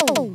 Porque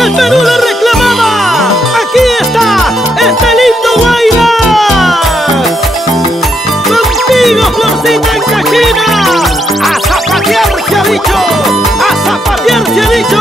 el Perú lo reclamaba. Aquí está, este lindo Guaira. Contigo, florcita en cachina. A zapatear se ha dicho. A zapatear se ha dicho.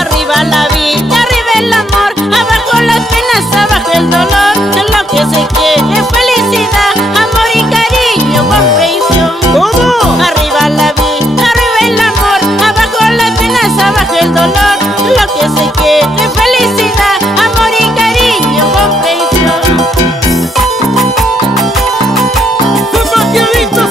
Arriba la vida, arriba el amor, abajo las penas, abajo el dolor. Es lo que se quiere, felicidad, amor y cariño, comprensión. ¿Cómo? Arriba la vida, arriba el amor, abajo las penas, abajo el dolor. Es lo que se quiere, felicidad, amor y cariño, comprensión.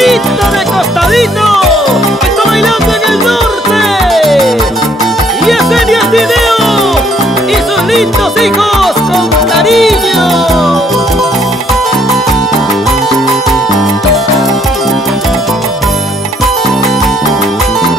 De Luisito, que está bailando en el norte. Y es Elias Dineo y sus lindos hijos con cariño.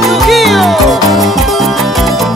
Trujillo,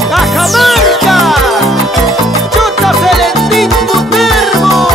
Cajamarca, Chota Celentín Buterbo,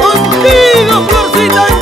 contigo, Florcita en